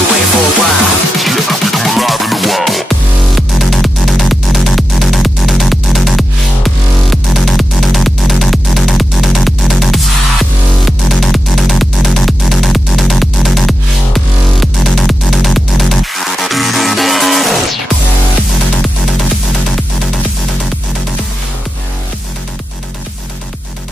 away for a while.